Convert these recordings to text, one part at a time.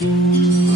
Música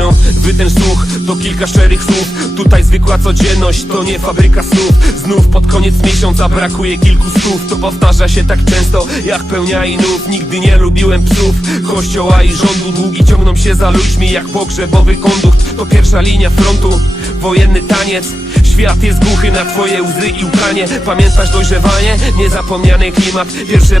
Synu, wytęż słuch, to kilka szczerych słów Tutaj zwykła codzienność, to nie fabryka snów Znów pod koniec miesiąca brakuje kilku stów. To powtarza się tak często, jak pełnia i nów. Nigdy nie lubiłem psów, kościoła i rządu. Długi ciągną się za ludźmi, jak pogrzebowy kondukt. To pierwsza linia frontu, wojenny taniec Świat jest głuchy na twoje łzy i łkanie. Pamiętasz dojrzewanie? Niezapomniany klimat. Pierwsze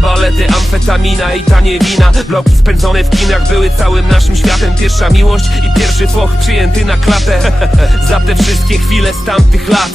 balety, amfetamina i tanie wina Bloki spędzone w kinach były całym naszym światem. Pierwsza miłość i pierwszy foch przyjęty na klatę. Za te wszystkie chwile z tamtych lat.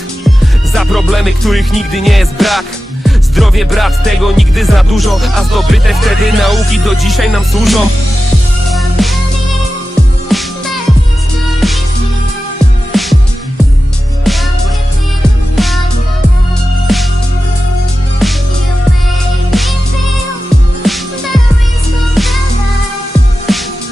Za problemy, których nigdy nie jest brak. Zdrowie brat, tego nigdy za dużo. A zdobyte wtedy nauki do dzisiaj nam służą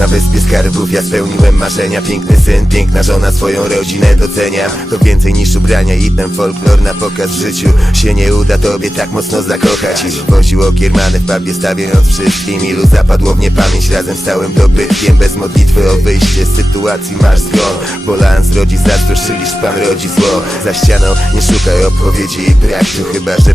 na wyspie skarbów ja spełniłem marzenia. Piękny syn, piękna żona, swoją rodzinę doceniam. To więcej niż ubrania i ten folklor na pokaz w życiu. Się nie uda tobie tak mocno zakochać. I wywoził okiermany w pubie stawiając wszystkim Ilu zapadło w niepamięć razem z całym dobytkiem. Bez modlitwy o wyjście z sytuacji masz zgon. Bo lans rodzi zazdrość, czyli szpan rodzi zło. Za ścianą nie szukaj odpowiedzi i brak tu Chyba, że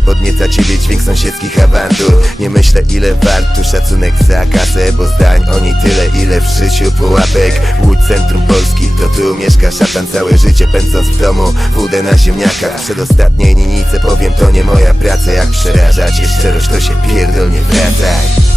podnieca ciebie dźwięk sąsiedzkich awantur. Nie myślę ile wart tu szacunek za kasę Bo zdań o niej tyle ile w życiu pułapek Łódź centrum Polski, to tu mieszka szatan Całe życie pędząc w domu, wódę na ziemniakach Przedostatniej linijce. Powiem to nie moja praca Jak przeraża cię szczerość to się pierdolnie wracaj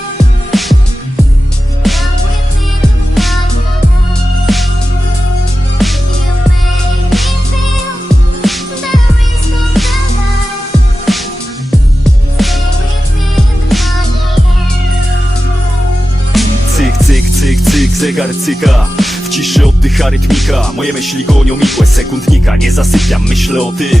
zegar cyka. W ciszy oddycha rytmika. Moje myśli gonią igłę sekundnika. Nie zasypiam, myślę o tym.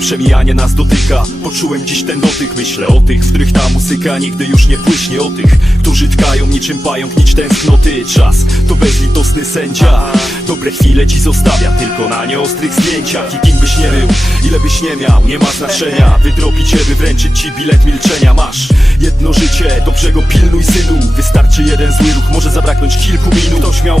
Przemijanie nas dotyka. Poczułem dziś ten dotyk. Myślę o tych, w których ta muzyka nigdy już nie płyśnie. O tych, którzy tkają niczym pająk Nić tęsknoty. Czas to bezlitosny sędzia Dobre chwile ci zostawia Tylko na nieostrych zdjęciach I kim byś nie był, ile byś nie miał Nie ma znaczenia. Wydrobić cię, by wręczyć ci bilet milczenia. Masz jedno życie Dobrze go pilnuj synu. Wystarczy jeden zły ruch Może zabraknąć kilku minut. Ktoś miał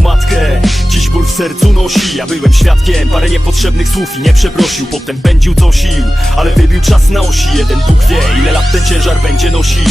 matkę Dziś ból w sercu nosi. Ja byłem świadkiem Parę niepotrzebnych słów i nie przeprosił. Potem pędził co sił Ale wybił czas na osi. Jeden Bóg wie ile lat ten ciężar będzie nosił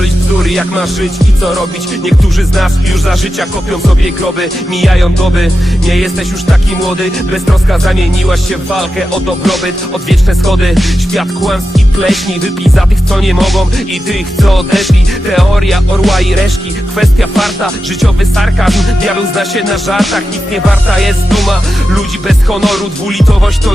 pierdolić bzdury jak masz żyć i co robić. Niektórzy z nas już za życia kopią sobie groby Mijają doby, nie jesteś już taki młody Beztroska zamieniłaś się w walkę o dobrobyt Odwieczne schody, świat kłamstw i pleśni Wypij za tych co nie mogą i tych co odeszli. Teoria orła i reszki, kwestia farta Życiowy sarkazm, diabeł zna się na żartach Nic nie warta jest duma. Ludzi bez honoru Dwulitowość to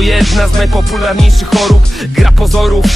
jedna z najpopularniejszych chorób. Gra pozorów,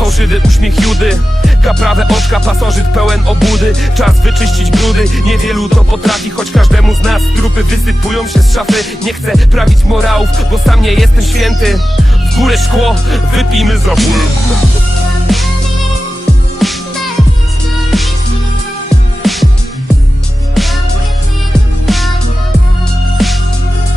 fałszywy uśmiech Judy Kaprawe oczka, pasożyt pełen obudy. Czas wyczyścić brudy, niewielu to potrafi Choć każdemu z nas trupy wysypują się z szafy. Nie chcę prawić morałów, bo sam nie jestem święty. W górę szkło, wypijmy za ból